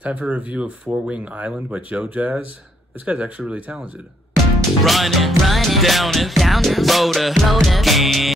Time for a review of Four Wing Island by JoeJas. This guy's actually really talented. Running, Running, down it, down it, rotor, rotor.